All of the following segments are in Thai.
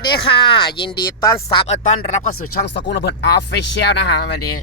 วัสดีค่ะ ยินดีต้อนรับเอ่อต้อนรับเข้าสู่ช่องสกุลนพลออฟฟิเชียลนะคะวันนี้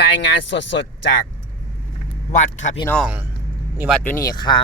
รายงานสดๆ จากวัดค่ะพี่น้อง นี่วัดอยู่นี่ค่ะ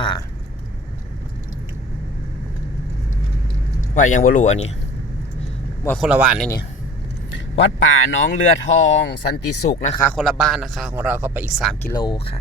วัดยังบรูอันนี้วัดคนละวันนี่นี่วัดป่าน้องเรือทองสันติสุขนะคะ คนละบ้านนะคะ ของเราก็ไปอีก3กิโลค่ะ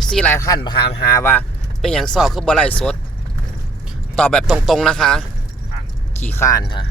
FC หลายท่านถามหาว่าเป็นอย่างสอบคือบอลไลฟ์สด ตอบแบบตรงๆนะคะ ขี่ข้านค่ะ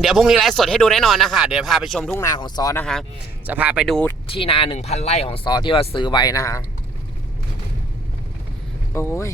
เดี๋ยวพรุ่งนี้ไลฟ์สดให้ดูแน่นอนนะคะ เดี๋ยวพาไปชมทุ่งนาของซอนะคะ จะพาไปดูที่นาหนึ่งพันไร่ของซอที่ว่าซื้อไว้นะคะโอ้ย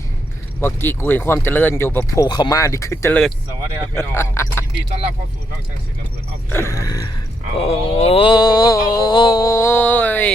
เมื่อกี้กูเห็นความเจริญอยู่แบบโผล่เข้ามาดิคือเจริญ สวัสดีครับพี่น้องยินดีต้อนรับเข้าสู่ช่องช่างศิลป์ลำเพลินออฟฟิเชียลครับเอาโอ้ย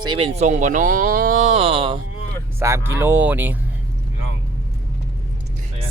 เซเว่นทรงบ่เนาะสามกิโลนี่พี่น้อง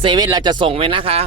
เซเว่นเราจะส่งไหมนะคะ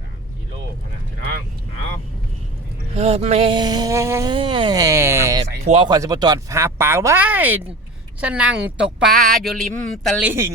สามกิโลนะพี่น้องเอาเออแม่ผัวขวัญสปจอดพาปากไว้ฉันนั่งตกปลาอยู่ริมตลิ่ง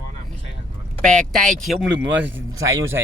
พอน้ำใสครับแปลกใจเขียวหลืมว่าใส่อยู่ใส่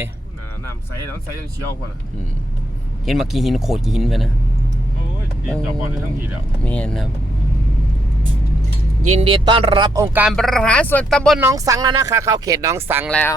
น้ำใสน้ำใสยังเชียวคนละอืมเห็นเมื่อกี้หินโขดหินไปนะโอ้ยดีจับบอลได้ทั้งทีแล้วเมียนะครับ ยินดีต้อนรับองค์การบริหารส่วนตำบลหนองสังแล้วนะคะ เข้าเขตหนองสังแล้ว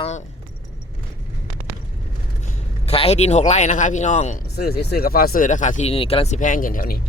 ขายให้ดินหกไร่นะคะ พี่น้องซื้อสิซื้อกับฟ้าซื้อนะคะทีนี้กำลังสิแพงเกินแถวนี้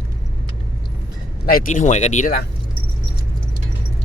ได้ติดหวยก็ดีด้วยล่ะ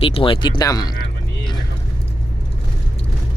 ติดหวยติดนงานวันนี้นะครับ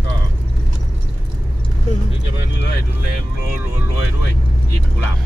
ก็ถึงจะเป็นรวยดูแลรวยรวยรวยด้วยหยิบกุหลาบ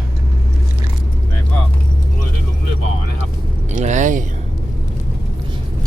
แต่ก็รวยด้วยหลุมด้วยบ่อนะครับำไง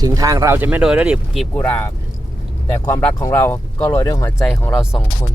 ถึงทางเราจะไม่โดยด้วยดิบกีบกุหลาบ แต่ความรักของเราก็โรยด้วยหัวใจของเราสองคน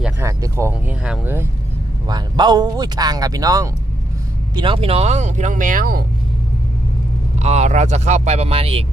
อยากหักได้ของเฮียหามเลยหวานเบ้าทางกับพี่น้อง พี่น้องพี่น้อง พี่น้องแมวอ่าเราจะเข้าไปประมาณอีก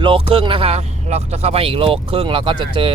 โลครึ่งนะคะ เราจะเข้าไปอีกโลครึ่งเราก็จะเจอ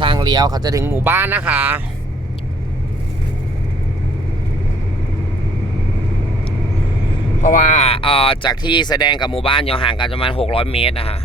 ทางเลี้ยวค่ะจะถึงหมู่บ้านนะคะ เพราะว่าเอ่อจากที่แสดงกับหมู่บ้านอยู่ห่างกันประมาณ600 เมตรนะคะ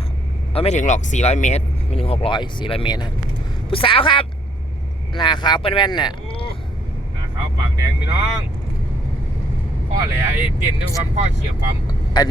เอ้ยไม่ถึงหรอก 400 เมตร ไม่ถึง 600 400 เมตรนะผู้สาวครับหน้าขาวเป็นแว่นน่ะโอ้หน้าขาวปากแดงพี่น้อง พ่อแหล่ไอ้เตียนด้วยความพ่อเขียบความอัน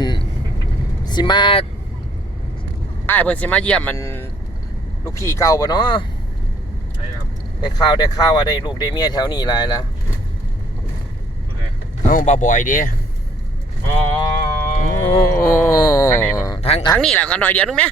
สิมาอ้ายเพิ่นสิมาเยี่ยมมันลูกพี่เก่าบ่เนาะใช่ครับได้ข่าวได้ข่าวว่าได้ลูกได้เมียแถวนี้หลายแล้วตัวไหนเอ้าบ่บ่อยเดิ อ๋อทางนี้ปะทางทางนี้แหละกันหน่อยเดียวนึงไหม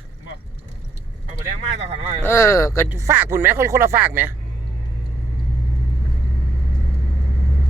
เอาไปแดงมากต่อขันว่าเออก็ฝากคุณไหมคนคนละฝากไหม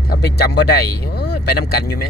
ถ้าไปจำบ่ได้เอ้ยไปน้ำกันอยู่ไหม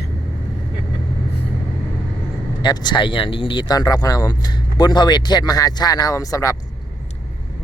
แอปใช้อย่างดีดีต้อนรับนะครับผมบุญพระเวทเทศมหาชาตินะครับผมสำหรับ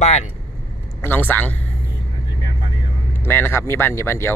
บ้านหนองสังนี่อาจจะแมนปานีแล้วมั้งแม่นะครับ มีบ้านอยู่บ้านเดียว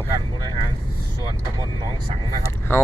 ตำบลหนองสังนะครับเขา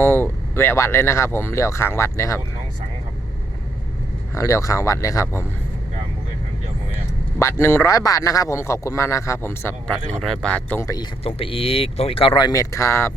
แวะวัดเลยนะครับ ผมเลี้ยวขางวัดนะครับตำบลหนองสังครับเขาเลี้ยวขางวัดเลยครับ ผมการบริหารเดียวโรงแรมบัตร100บาทนะครับ ผมขอบคุณมากนะครับ ผมสำหรับบัตร100บาทตรงไปอีกครับ ตรงไปอีก ตรงอีก900เมตรครับ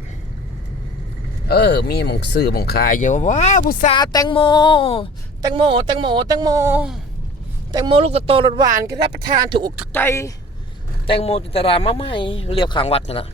เออ มีหมองซื้อหมองขายเยอะว้าวผู้สาวแตงโม แตงโม แตงโม แตงโม แตงโมลูกโตๆรสหวานก็รับประทานถูกอกถูกใจ แตงโมจิตรามะไม่เลี้ยวขางวัดนั่นนะ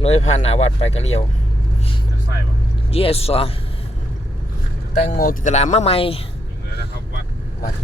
เลยผ่านหน้าวัดไปก็เลี้ยว จะใส่ปะ yes sir แตงโมจิตรามะไม่ ถึงแล้วนะครับวัดวัด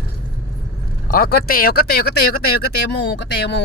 อ๋อก๋วยเตี๋ยวก๋วยเตี๋ยวก๋วยเตี๋ยวก๋วยเตี๋ยวก๋วยเตี๋ยวหมูก๋วยเตี๋ยวหมู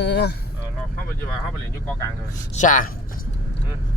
เออเราเข้าไปจีบเข้าไปเรียนอยู่เกอกลางเลยใช่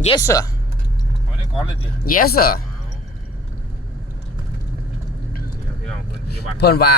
yes sir เขาได้ก่อนเลยสิ yes sir เดี๋ยวพี่น้องเพื่อนที่วัดเพิ่นว่า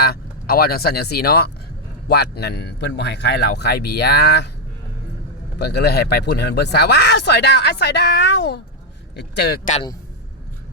เอาว่าจังสันจังสีเนาะวัดนั่นเพิ่นบ่ให้ขายเหล้าขายเบียร์ เพิ่นก็เลยให้ไปพูดให้มันเบิดสาวว้าวสอยดาวไอ้สอยดาวเดี๋ยวเจอกัน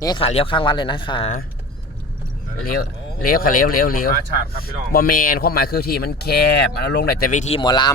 นี่ค่ะเลี้ยวข้างวัดเลยนะคะ เลี้ยวเลี้ยวค่ะเลี้ยวเลี้ยวเลี้ยว มหาชาติครับพี่น้องบ่แมนความหมายคือที่มันแคบแล้วลงได้แต่เวทีหมอลำ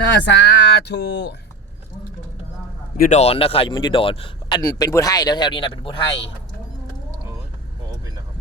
น่าสาธุอยู่ดอนนะคะมันอยู่ดอน อันเป็นผู้ไทยแล้วแถวนี้นะเป็นผู้ไทย โอ้ยโอ้เป็นนะครับ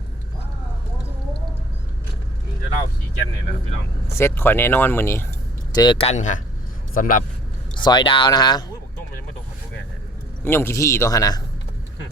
นี่จะเล่าสีแกนเนี่ยนะครับพี่น้องเซตข่อยแน่นอนมือนี้ เจอกันค่ะสำหรับซอยดาวนะคะอุ้ยบอกต้มมันยังไม่ตกขันพวกแกเนี่ยยมขี้ที่ตัวฮะนะหึ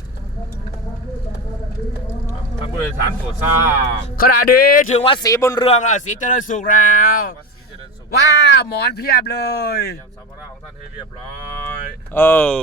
ท่านผู้โดยสารโปรดทราบขณะนี้ถึงวัดศรีบุญเรืองแล้วศรีเจริญสุขแล้ว วัดศรีเจริญสุขว้าวหมอนเพียบเลย เตรียมสัมภาระของท่านให้เรียบร้อยเออ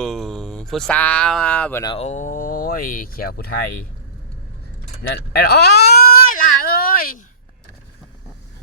ผู้สาวมาบ่นะโอ้ยเขียวผู้ไทยนั่นเอ้ยโอ้ยล่ะเอ้ย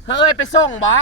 เฮ้ยไปส่งบ่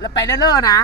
แล้วไปเนิ่นๆนะ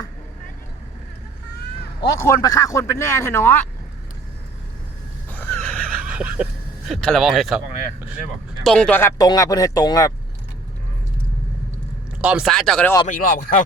โอ้คนไปฆ่าคนเป็นแน่แท้เนาะคาราบองให้เขาบอกเลยได้บอกตรงตัวครับตรงครับเพื่อนให้ตรงครับออมซ้ายเจาก็ได้ออมมาอีกรอบครับ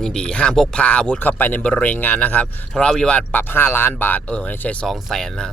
นี่ดีห้ามพกพาอาวุธเข้าไปในบริเวณงานนะครับทะเลาะวิวาทปรับ 5 ล้านบาท เออไม่ใช่สองแสนนะ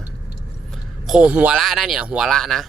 โคหัวละนะเนี่ย หัวละนะ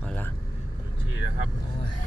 หัวละที่นะครับ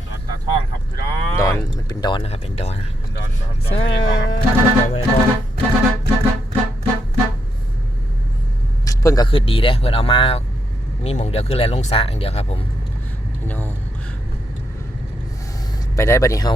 ดอนตาท่องครับพี่น้องดอนมันเป็นดอนนะครับเป็นดอนนะดอนดอนดอนไม่ท่องครับเพื่อนก็คือดีเด้เพื่อนเอามา มีหมองเดียวคือแลนลงซะอย่างเดียวครับ ผมพี่น้องไปได้บัดนี้เฮา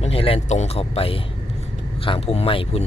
มันให้แลนตรงเข้าไปข้างพุ่มไม้พุ่น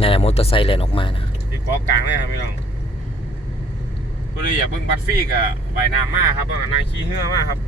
นั่นแหละมอเตอร์ไซค์แลนออกมานะที่เกาะกลางเลยครับพี่น้องก็เลยอยากเบิ่งบัตฟี่กับใบน้ำมากครับเบิ่งกับนางขี้เหื่อมากครับ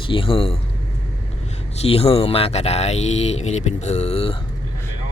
ขี่เห่อขี่เห่อมากระไดไม่ได้เป็นเผลอ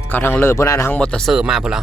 เขาทางเลิศพวกนั้นทางมอเตอร์เซอร์มาพวกเรา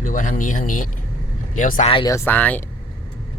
หรือว่าทางนี้ทางนี้เลี้ยวซ้ายเลี้ยวซ้าย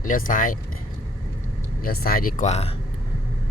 เลี้ยวซ้ายเลี้ยวซ้ายดีกว่า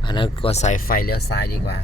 อันนั้นก็สายไฟเลี้ยวซ้ายดีกว่า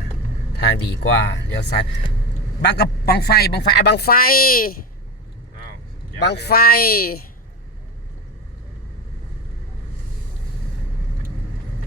ทางดีกว่าเลี้ยวซ้ายบังกับบังไฟบังไฟอะบังไฟอ้าวบังไฟ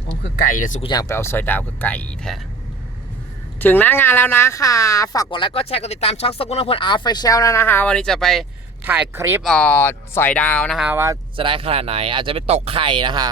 โอ้คือไก่เลยสุกุยางไปเอาซอยดาวคือไก่แท้ถึงหน้างานแล้วนะคะ ฝากกดไลค์ก็แชร์กดติดตามช่องสกุลนพลออฟฟิเชียลแล้วนะคะ วันนี้จะไปถ่ายคลิปเอ่อสอยดาวนะคะ ว่าจะได้ขนาดไหน อาจจะไปตกไข่นะคะ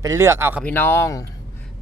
เป็นเลือกเอาครับพี่น้อง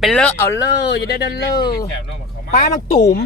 เป็นเลือกเอาเลยอย่าได้เดินเลยแคบเนาะบักเขาป้ามักตุ่ม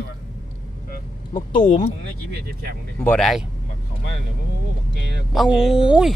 มักตูมมึงได้กี่เพียรแคบมึงดิบ่ได้บักเขามาเนี่ยโอ้โหบักเกย์เลยโอ้ย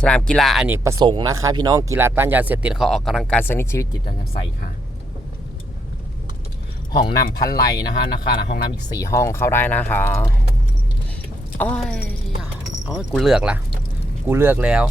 สนามกีฬาอเนกประสงค์นะคะพี่น้องกีฬาต้านยาเสพติดเขาออกกำลังกายสนิทชีวิตจิตใจใสค่ะ ห้องน้ำพันไลนะคะนะคะนะห้องน้ำอีกสี่ห้องเข้าได้นะคะโอ้ยโอ้ยกูเลือกละกูเลือกแล้ว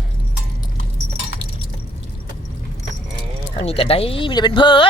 โอ้ ทางนี้ก็ได้ไม่ได้เป็นเพอ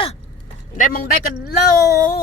ได้มองได้กันโล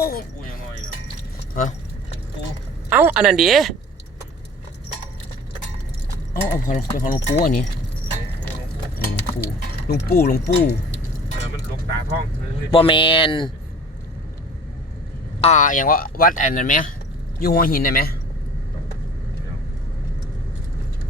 กกูยังน้อยนะฮะกูเอ้าอันนั้นดิเอ้าเอาของเป็นของหลวงปู่อันนี้หลวงปู่หลวงปู่หลวงปู่เออมันลกตาท่องเฮ้ยบอแมนอ่าอย่างว่าวัดอันนั้นไหมอยู่หัวหินได้ไหม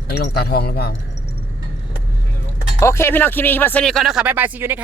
อันนี้ลงตาทองหรือเปล่า โอเค พี่น้องคลิปนี้คลิปนี้ก่อนนะครับบ๊ายบายซีอูใน